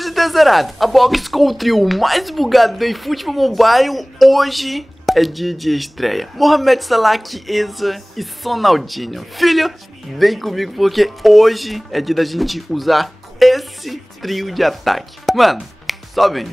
Ter zerado a box com o trio mais bugado do eFootball Mobile, hoje é dia de estreia. Mohamed Salah, Chiesa e Sonaldinho. Filho, vem comigo porque hoje é dia da gente usar esse trio de ataque. Mano, só vem.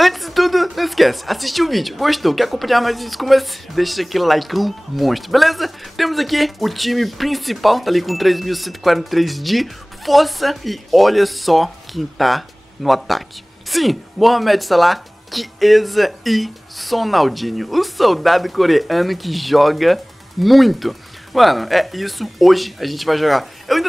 Antes de tudo, não esquece, assistiu o vídeo, gostou, quer acompanhar mais vídeos como esse? Deixa aquele like um monstro, beleza? Temos aqui o time principal, tá ali com 3.143 de força e olha só quem tá no ataque. Sim, Mohamed Salah, Chiesa e Sonaldinho, o soldado coreano que joga muito. Mano, é isso. Hoje a gente vai jogar. Eu ainda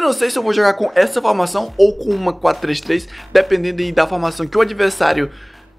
não sei se eu vou jogar com essa formação ou com uma 4-3-3, dependendo aí da formação que o adversário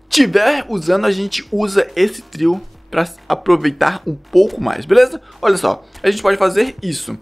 tiver usando, a gente usa esse trio para aproveitar um pouco mais, beleza? Olha só, a gente pode fazer isso.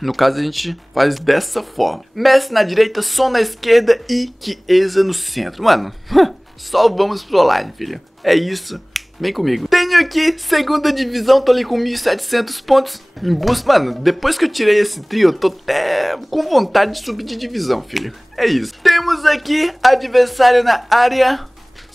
No caso, a gente faz dessa forma. Messi na direita, Son na esquerda e Chiesa no centro. Mano, só vamos pro online, filho. É isso. Vem comigo. Tenho aqui segunda divisão, tô ali com 1.700 pontos em busca. Mano, depois que eu tirei esse trio, eu tô até com vontade de subir de divisão, filho. É isso. Temos aqui adversário na área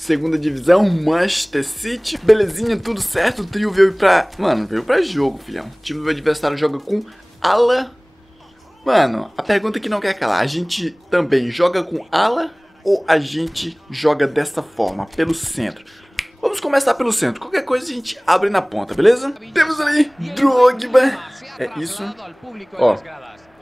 segunda divisão, Manchester City. Belezinha, tudo certo. O trio veio pra. Mano, veio pra jogo, filhão. O time do adversário joga com ala. Mano, a pergunta que não quer calar: a gente também joga com ala ou a gente joga dessa forma, pelo centro? Vamos começar pelo centro. Qualquer coisa a gente abre na ponta, beleza? Temos ali Drogba. É isso. Ó,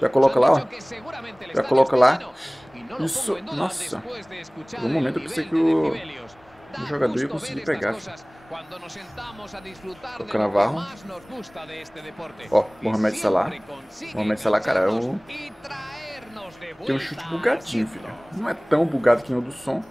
já coloca lá, ó. Já coloca lá. Isso, nossa. Por um momento eu pensei que o, o jogador ia conseguir pegar. Toca Navarro. Ó, Mohamed Salah. Mohamed Salah, cara, é um... tem um chute bugadinho, filho. Não é tão bugado que nem o do som.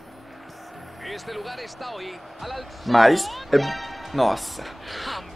Mas é... Nossa.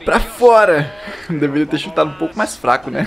Pra fora. Deveria ter chutado um pouco mais fraco, né?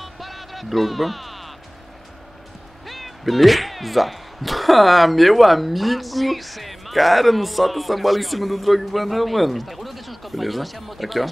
Drogba. Beleza? Ah, meu amigo. Cara, não solta essa bola em cima do Drogba não, mano. Beleza? Aqui, ó.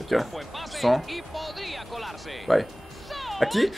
Aqui, ó. Som. Vai. Aqui.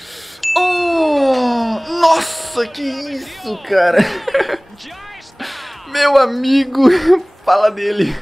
Oh! Nossa, que isso, cara. Meu amigo. Fala dele.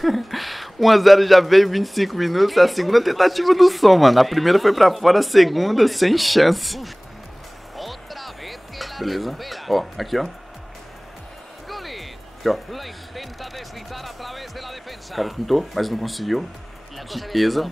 1x0 já veio, 25 minutos. É a segunda tentativa do som, mano. A primeira foi pra fora, a segunda sem chance. Beleza. Ó, aqui, ó. Aqui, ó. O cara tentou, mas não conseguiu. Chiesa.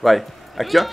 Vai. Aqui, ó.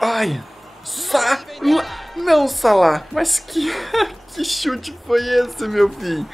Ai. Sa... Não, Salah. Mas que... que chute foi esse, meu filho?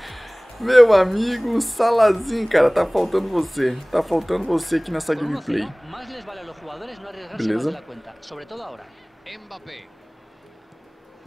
Meu amigo, Salazinho, cara, tá faltando você. Tá faltando você aqui nessa gameplay. Beleza.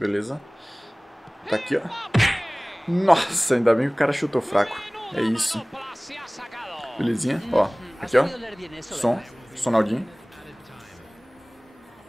Beleza. Tá aqui, ó. Nossa, ainda bem que o cara chutou fraco. É isso. Belezinha, ó. Aqui, ó. Som. Sonaldinho.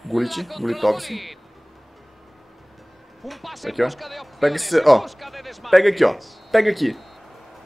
Gullit. Gullitovski. Aqui, ó. Pega esse, ó. Pega aqui, ó. Pega aqui.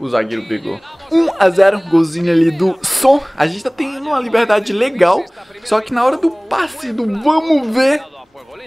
O zagueiro pegou. 1 a 0 golzinho ali do Som. A gente tá tendo uma liberdade legal. Só que na hora do passe do vamos ver.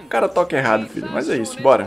Cara toca errado, filho. Mas é isso, bora.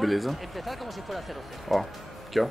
Beleza. Ó, aqui, ó.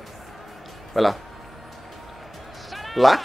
Vai lá. Lá.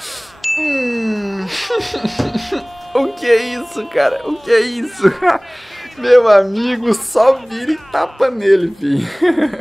Hum. o que é isso, cara? O que é isso? Meu amigo, só vira e tapa nele, filho.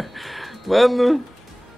Mano,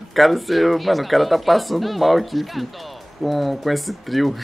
o cara, seu, mano, o cara tá passando mal aqui, filho, com, com esse trio.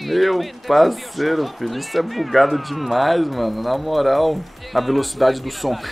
Meu parceiro, filho, isso é bugado demais, mano, na moral. Na velocidade do som.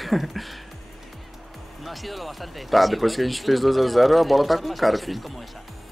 tá, depois que a gente fez 2x0, a bola tá com o cara, filho.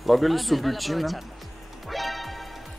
Logo ele subiu o time, né?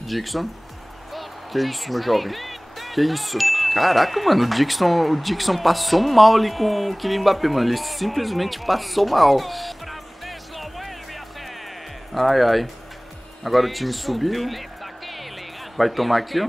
Dixon. Que isso, meu jovem? Que isso? Caraca, mano, o Dixon, o Dixon passou mal ali com o Kylian Mbappé, mano. Ele simplesmente passou mal. Ai, ai. Agora o time subiu. Vai tomar aqui, ó.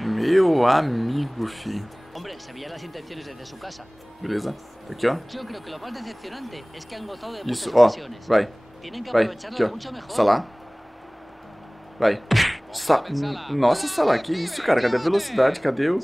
Meu amigo, fi. Beleza. Aqui, ó. Isso, ó. Vai. Vai. Aqui, ó. Salah. Vai. Sa Nossa, Salah, que isso, cara? Cadê a velocidade? Cadê o,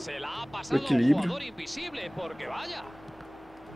o equilíbrio?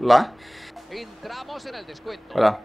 Lá? Olha lá.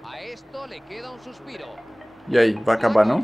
E aí, vai acabar não?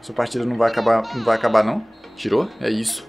Essa partida não vai acabar, não vai acabar não? Tirou? É isso.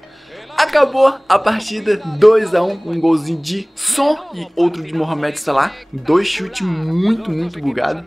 Acabou a partida 2x1 um golzinho de Som e outro de Mohamed Salah. Dois chutes muito, muito bugados.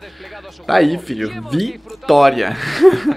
Tá aí, filho. Vitória.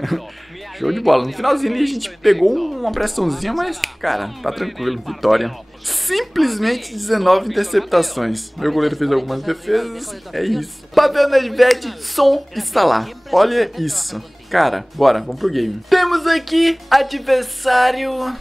Show de bola. No finalzinho ali a gente pegou uma pressãozinha, mas, cara, tá tranquilo. Vitória. Simplesmente 19 interceptações. Meu goleiro fez algumas defesas. É isso. Pavel Nedved, Som e Salah. Olha isso. Cara, bora, vamos pro game. Temos aqui adversário...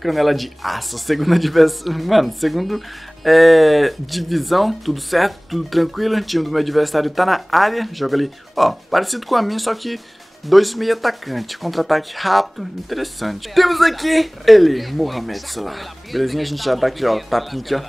Canela de aço. Segundo adversário... Mano, segundo é, divisão, tudo certo, tudo tranquilo. O time do meu adversário tá na área, joga ali, ó, parecido com a minha, só que dois meio atacante, contra-ataque rápido, interessante. Temos aqui ele, Mohamed Salah. Belezinha, a gente já dá aqui, ó, tapinha aqui, ó.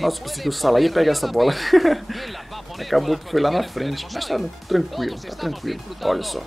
Nossa, pensei que o Salah ia pegar essa bola. Acabou que foi lá na frente, mas tá tranquilo, tá tranquilo. Olha só.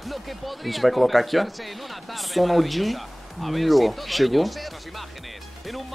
A gente vai colocar aqui, ó. Sonaldinho. Chegou.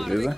Beleza?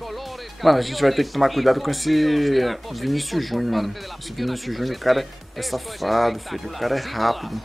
Mano, a gente vai ter que tomar cuidado com esse Vinícius Júnior, mano. Esse Vinícius Júnior, o cara é safado, filho. O cara é rápido.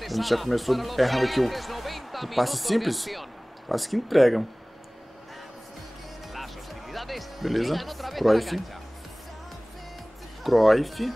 A gente já começou errando aqui o, o passe simples. Passe que entregam. Beleza. Cruyff. Cruyff.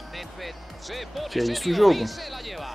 Que é isso o jogo?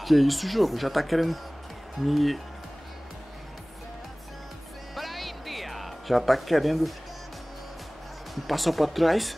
Que é isso o jogo? Já tá querendo me... Já tá querendo me passar pra trás.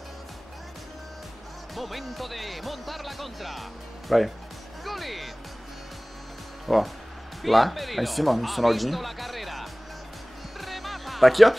Vai. Ó. Lá, lá em cima, no Sonaldinho. Tá aqui, ó.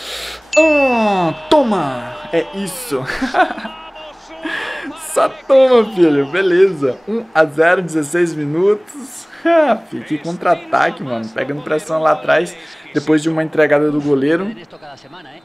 Oh, toma! É isso. Toma, filho. Beleza. 1 a 0, 16 minutos. Fique contra-ataque, mano. Pegando pressão lá atrás. Depois de uma entregada do goleiro.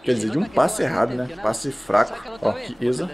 Quer dizer, de um passe errado, né? Passe fraco. Ó, que Isa.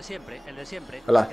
Olha lá.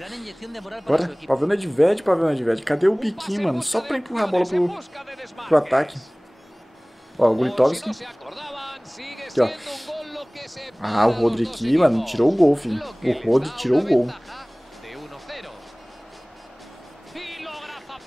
Agora, Pavel Nedved, Pavel Nedved. Cadê o biquinho, mano? Só pra empurrar a bola pro, pro ataque. Ó, o Gulitovski. Aqui, ó. Ah, o Rodri aqui, mano, tirou o gol, filho. O Rodri tirou o gol.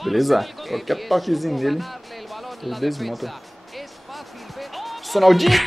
Beleza? Qualquer toquezinho nele, ele desmonta. Sonaldinho.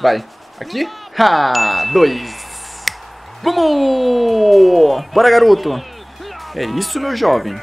Vai. Aqui. Ha! Dois. Vamos! Bora, garoto. É isso, meu jovem.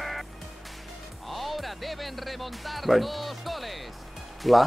Vai. Lá.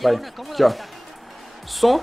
Vai. Aqui, ó. Som.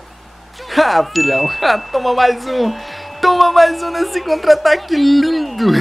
Ah, filhão. Toma mais um. Toma mais um nesse contra-ataque lindo.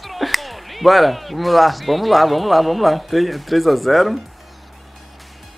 Bora. Vamos lá. Vamos lá, vamos lá, vamos lá. 3 a 0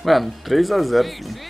Mano, 3 a 0 filho.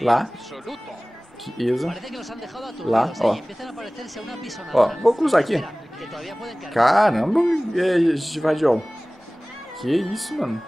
Lá. Que Isa. Lá, ó. Ó, vou cruzar aqui. Caramba, e aí, Givardiol. Que isso, mano.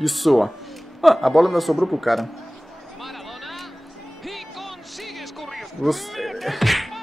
Isso, ó. Ah, a bola ainda sobrou pro cara. Você...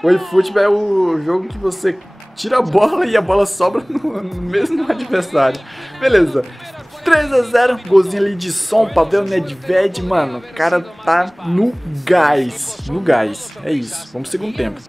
O eFootball é o jogo que você tira a bola e a bola sobra no, mesmo adversário. Beleza. 3 a 0 golzinho ali de som, Pavel Nedved, mano, o cara tá no gás, no gás, é isso, vamos pro segundo tempo.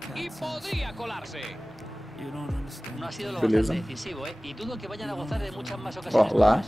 Beleza. Ó, lá,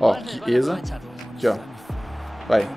ó, Chiesa, aqui ó, vai,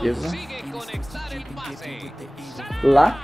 Chiesa, lá,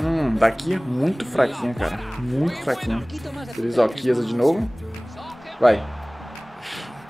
hum, daqui muito fraquinha, cara, muito fraquinha. Beleza, ó, Chiesa de novo, vai,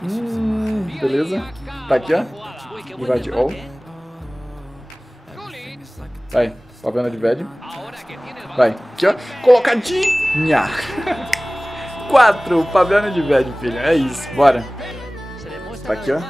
Hum, beleza. Tá aqui, ó. Divide all. Vai. Pavena de VED. Vai. Aqui, ó. Colocadinha. Quatro. Pavena de VED, filho. É isso. Bora. Tá aqui, ó.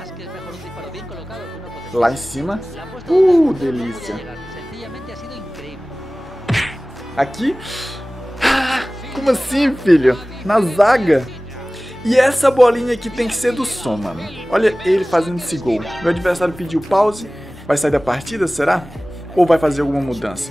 Lá em cima. Uh, delícia. Aqui. Ah, como assim, filho? Na zaga. E essa bolinha aqui tem que ser do som, mano. Olha ele fazendo esse gol. Meu adversário pediu pause. Vai sair da partida, será? Ou vai fazer alguma mudança?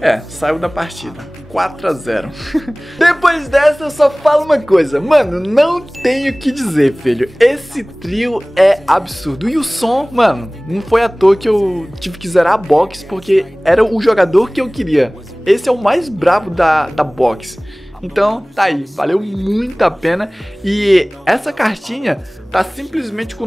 É, saiu da partida. 4 a 0 Depois dessa, eu só falo uma coisa. Mano, não tenho o que dizer, filho. Esse trio é absurdo. E o som, mano, não foi à toa que eu tive que zerar a box, porque era o jogador que eu queria. Esse é o mais bravo da, da box. Então, tá aí, valeu muito a pena. E essa cartinha tá simplesmente com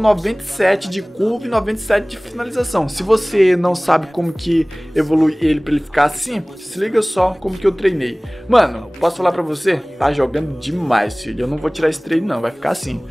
97 de curva e 97 de finalização. Se você não sabe como que evolui ele para ele ficar assim, se liga só como que eu treinei. Mano, posso falar pra você? Tá jogando demais, filho. Eu não vou tirar esse treino não, vai ficar assim.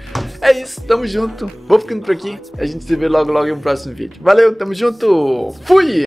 É isso, tamo junto. Vou ficando por aqui. A gente se vê logo logo em um próximo vídeo. Valeu, tamo junto. Fui!